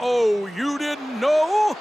Oh, you didn't know?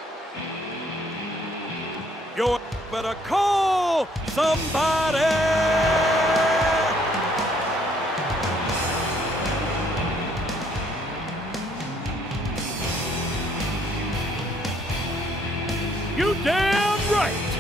You better call somebody! You damn right!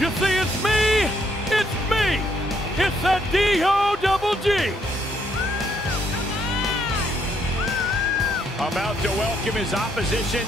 You see, it's me! It's me! It's that D-O double G! About to welcome his opposition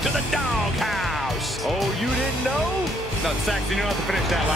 to the doghouse. Oh, you didn't know? No, Saxon, you don't have to finish that line. I do know.